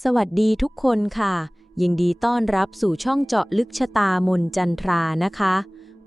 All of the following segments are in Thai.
สวัสดีทุกคนค่ะ ยินดีต้อนรับสู่ช่องเจาะลึกชะตามนจันทรานะคะ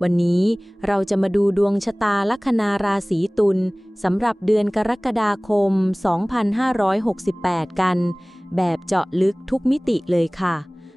วันนี้เราจะมาดูดวงชะตาลัคนาราศีตุลสำหรับเดือนกรกฎาคม 2568 กัน แบบเจาะลึกทุกมิติเลยค่ะ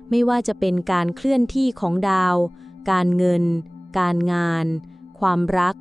ไม่ว่าจะเป็นการเคลื่อนที่ของดาว การเงิน การงาน ความรัก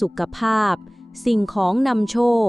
สุขภาพ สิ่งของนำโชค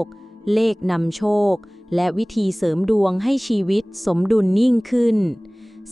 เลขนำโชค และวิธีเสริมดวงให้ชีวิตสมดุลยิ่งขึ้น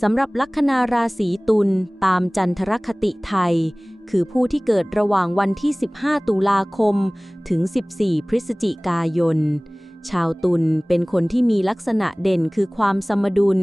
สำหรับลัคนาราศีตุลตามจันทรคติไทย คือผู้ที่เกิดระหว่างวันที่ 15 ตุลาคม ถึง 14 พฤศจิกายน ชาวตุลเป็นคนที่มีลักษณะเด่นคือความสมดุล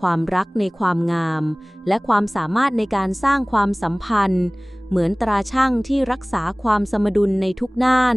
ความรักในความงาม และความสามารถในการสร้างความสัมพันธ์ เหมือนตราช่างที่รักษาความสมดุลในทุกด้าน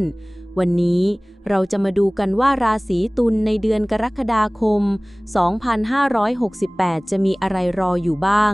วันนี้เราจะมาดูกันว่าราศีตุลในเดือนกรกฎาคม 2568 จะมีอะไรรออยู่บ้าง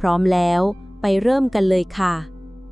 พร้อมแล้วไปเริ่มกันเลยค่ะ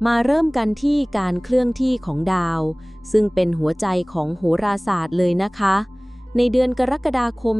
มาเริ่มกันที่การเคลื่อนที่ของดาว ซึ่งเป็นหัวใจของโหราศาสตร์เลยนะคะ ในเดือนกรกฎาคม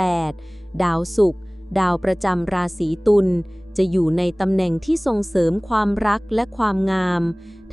2568 ดาวศุกร์ดาวประจำราศีตุล จะอยู่ในตำแหน่งที่ส่งเสริมความรักและความงาม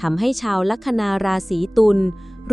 ทำให้ชาวลัคนาราศีตุล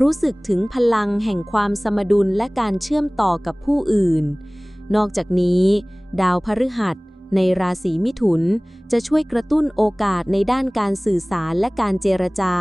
รู้สึกถึงพลังแห่งความสมดุลและการเชื่อมต่อกับผู้อื่น นอกจากนี้ ดาวพฤหัสในราศีมิถุน จะช่วยกระตุ้นโอกาสในด้านการสื่อสารและการเจรจา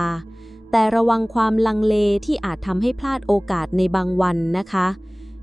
แต่ระวังความลังเลที่อาจทำให้พลาดโอกาสในบางวันนะคะ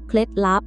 เคล็ดลับ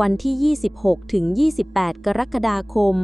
วันที่ 26 ถึง 28 กรกฎาคม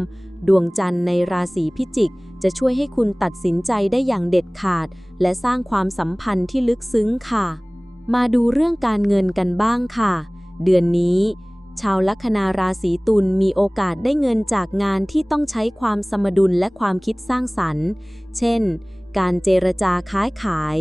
ดวงจันทร์ในราศีพิจิก จะช่วยให้คุณตัดสินใจได้อย่างเด็ดขาด และสร้างความสัมพันธ์ที่ลึกซึ้งค่ะ มาดูเรื่องการเงินกันบ้างค่ะ เดือนนี้ ชาวลัคนาราศีตุลมีโอกาสได้เงินจากงานที่ต้องใช้ความสมดุลและความคิดสร้างสรรค์ เช่น การเจรจาค้าขาย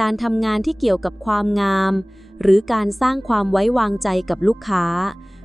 การทำงานที่เกี่ยวกับความงาม หรือการสร้างความไว้วางใจกับลูกค้า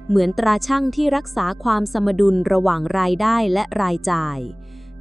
เหมือนตราช่างที่รักษาความสมดุลระหว่างรายได้และรายจ่าย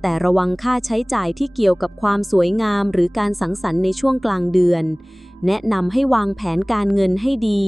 แต่ระวังค่าใช้จ่ายที่เกี่ยวกับความสวยงาม หรือการสังสรรค์ในช่วงกลางเดือน แนะนำให้วางแผนการเงินให้ดี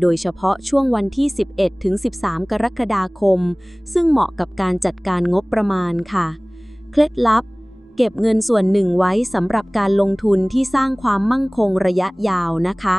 โดยเฉพาะช่วงวันที่ 11 ถึง 13 กรกฎาคม ซึ่งเหมาะกับการจัดการงบประมาณค่ะ เคล็ดลับเก็บเงินส่วนหนึ่งไว้สำหรับการลงทุนที่สร้างความมั่งคงระยะยาวนะคะ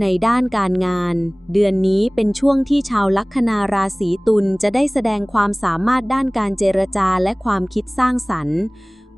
ในด้านการงาน เดือนนี้เป็นช่วงที่ชาวลัคนาราศีตุลจะได้แสดงความสามารถด้านการเจรจาและความคิดสร้างสรรค์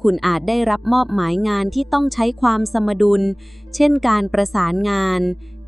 คุณอาจได้รับมอบหมายงานที่ต้องใช้ความสมดุล เช่นการประสานงาน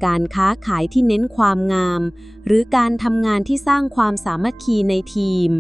การค้าขายที่เน้นความงาม หรือการทำงานที่สร้างความสามัคคีในทีม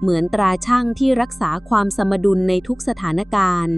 เหมือนตราช่างที่รักษาความสมดุลในทุกสถานการณ์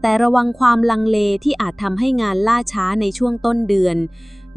แต่ระวังความลังเลที่อาจทำให้งานล่าช้าในช่วงต้นเดือน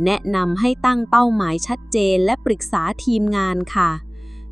แนะนำให้ตั้งเป้าหมายชัดเจนและปรึกษาทีมงานค่ะ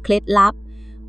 เคล็ดลับ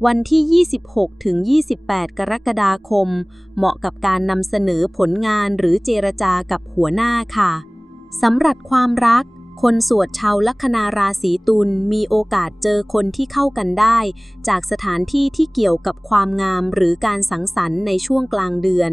วันที่ 26 ถึง 28 กรกฎาคม เหมาะกับการนำเสนอผลงานหรือเจรจากับหัวหน้าค่ะสำหรับความรัก คนสวดชาวลัคนาราศีตุลมีโอกาสเจอคนที่เข้ากันได้ จากสถานที่ที่เกี่ยวกับความงามหรือการสังสรรค์ในช่วงกลางเดือน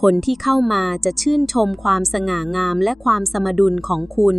คนที่เข้ามาจะชื่นชมความสง่างามและความสมดุลของคุณ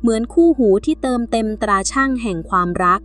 เหมือนคู่หูที่เติมเต็มตราช่างแห่งความรัก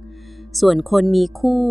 ส่วนคนมีคู่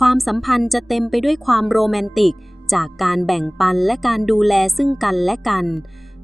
ความสัมพันธ์จะเต็มไปด้วยความโรแมนติก จากการแบ่งปันและการดูแลซึ่งกันและกัน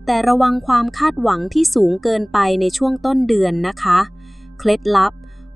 แต่ระวังความคาดหวังที่สูงเกินไปในช่วงต้นเดือนนะคะ เคล็ดลับ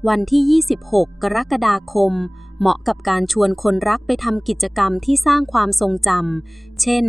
วันที่ 26 กรกฎาคม เหมาะกับการชวนคนรักไปทำกิจกรรมที่สร้างความทรงจำ เช่น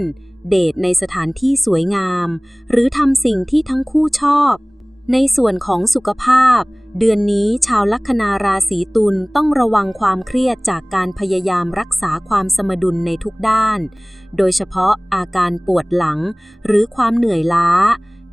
เดทในสถานที่สวยงาม หรือทำสิ่งที่ทั้งคู่ชอบ ในส่วนของสุขภาพ เดือนนี้ชาวลัคนาราศีตุลต้องระวังความเครียดจากการพยายามรักษาความสมดุลในทุกด้าน โดยเฉพาะอาการปวดหลัง หรือความเหนื่อยล้า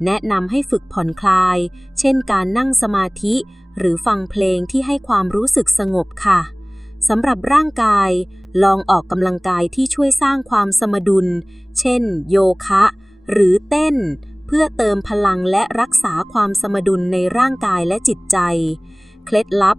แนะนำให้ฝึกผ่อนคลาย เช่นการนั่งสมาธิ หรือฟังเพลงที่ให้ความรู้สึกสงบค่ะ สำหรับร่างกาย ลองออกกำลังกายที่ช่วยสร้างความสมดุล เช่น โยคะ หรือเต้น เพื่อเติมพลังและรักษาความสมดุลในร่างกายและจิตใจ เคล็ดลับ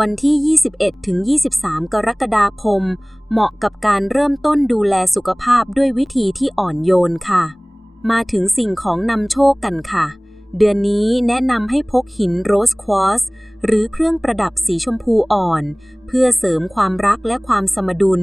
วันที่ 21 ถึง 23 กรกฎาคม เหมาะกับการเริ่มต้นดูแลสุขภาพด้วยวิธีที่อ่อนโยนค่ะ มาถึงสิ่งของนำโชคกันค่ะ เดือนนี้แนะนำให้พกหินโรสควอสหรือเครื่องประดับสีชมพูอ่อน เพื่อเสริมความรักและความสมดุล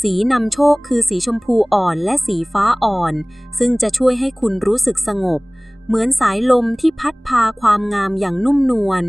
สีนำโชคคือสีชมพูอ่อนและสีฟ้าอ่อน ซึ่งจะช่วยให้คุณรู้สึกสงบ เหมือนสายลมที่พัดพาความงามอย่างนุ่มนวล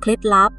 เคล็ดลับ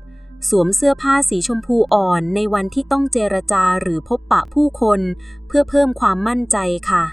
สวมเสื้อผ้าสีชมพูอ่อนในวันที่ต้องเจรจาหรือพบปะผู้คน เพื่อเพิ่มความมั่นใจค่ะ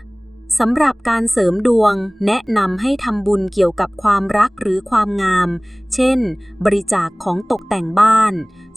สำหรับการเสริมดวง แนะนำให้ทำบุญเกี่ยวกับความรักหรือความงาม เช่น บริจาคของตกแต่งบ้าน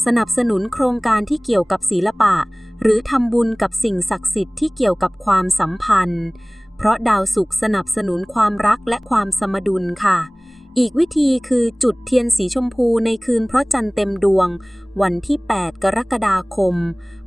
สนับสนุนโครงการที่เกี่ยวกับศิลปะ หรือทำบุญกับสิ่งศักดิ์สิทธิ์ที่เกี่ยวกับความสัมพันธ์ เพราะดาวศุกร์สนับสนุนความรักและความสมดุลค่ะ อีกวิธีคือจุดเทียนสีชมพูในคืนพระจันทร์เต็มดวง วันที่ 8 กรกฎาคม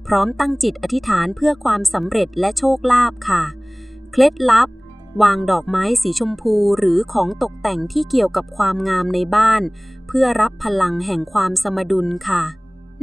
พร้อมตั้งจิตอธิษฐานเพื่อความสำเร็จและโชคลาภค่ะ เคล็ดลับ วางดอกไม้สีชมพูหรือของตกแต่งที่เกี่ยวกับความงามในบ้าน เพื่อรับพลังแห่งความสมดุลค่ะ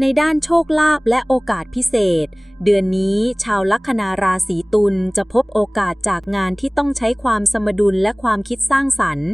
ในด้านโชคลาภและโอกาสพิเศษ เดือนนี้ชาวลัคนาราศีตุลจะพบโอกาสจากงานที่ต้องใช้ความสมดุลและความคิดสร้างสรรค์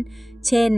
เช่น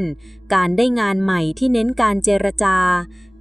การได้งานใหม่ที่เน้นการเจรจา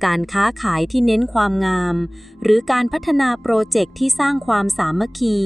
การค้าขายที่เน้นความงาม หรือการพัฒนาโปรเจกต์ที่สร้างความสามัคคี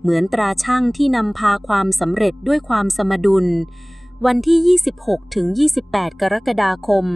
เหมือนตราช่างที่นำพาความสำเร็จด้วยความสมดุลวันที่ 26 ถึง 28 กรกฎาคม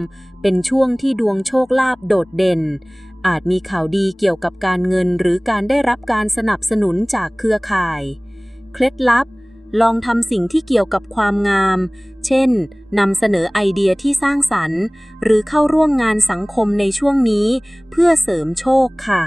เป็นช่วงที่ดวงโชคลาภโดดเด่น อาจมีข่าวดีเกี่ยวกับการเงินหรือการได้รับการสนับสนุนจากเครือข่าย เคล็ดลับ ลองทำสิ่งที่เกี่ยวกับความงาม เช่นนำเสนอไอเดียที่สร้างสรรค์ หรือเข้าร่วมงานสังคมในช่วงนี้ เพื่อเสริมโชคค่ะ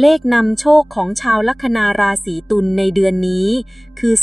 เลขนำโชคของชาวลัคนาราศีตุลในเดือนนี้ คือ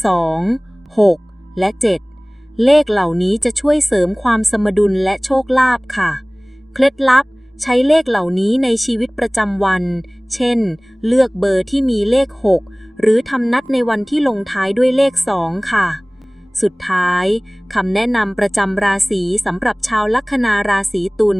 2 6 และ 7 เลขเหล่านี้จะช่วยเสริมความสมดุลและโชคลาภค่ะ เคล็ดลับใช้เลขเหล่านี้ในชีวิตประจำวัน เช่น เลือกเบอร์ที่มีเลข 6 หรือทำนัดในวันที่ลงท้ายด้วยเลข 2 ค่ะ สุดท้ายคำแนะนำประจำราศีสำหรับชาวลัคนาราศีตุล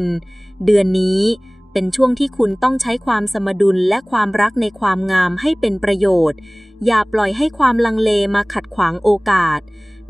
เดือนนี้เป็นช่วงที่คุณต้องใช้ความสมดุลและความรักในความงามให้เป็นประโยชน์ อย่าปล่อยให้ความลังเลมาขัดขวางโอกาส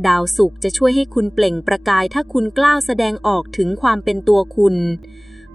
ดาวศุกร์จะช่วยให้คุณเปล่งประกายถ้าคุณกล้าแสดงออกถึงความเป็นตัวคุณ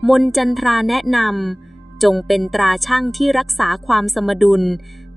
มนจันทราแนะนำจงเป็นตราช่างที่รักษาความสมดุล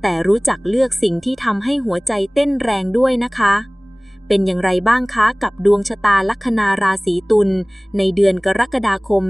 แต่รู้จักเลือกสิ่งที่ทำให้หัวใจเต้นแรงด้วยนะคะ เป็นอย่างไรบ้างคะกับดวงชะตาลัคนาราศีตุลในเดือนกรกฎาคม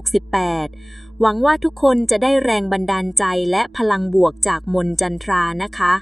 2568 หวังว่าทุกคนจะได้แรงบันดาลใจและพลังบวกจากมนจันทรานะคะ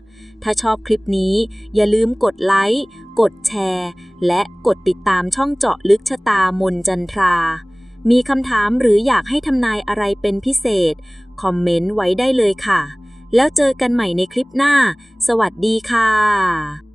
ถ้าชอบคลิปนี้ อย่าลืมกดไลค์ กดแชร์ และกดติดตามช่องเจาะลึกชะตามนจันทรา มีคำถามหรืออยากให้ทำนายอะไรเป็นพิเศษ คอมเมนต์ไว้ได้เลยค่ะแล้วเจอกันใหม่ในคลิปหน้า สวัสดีค่ะ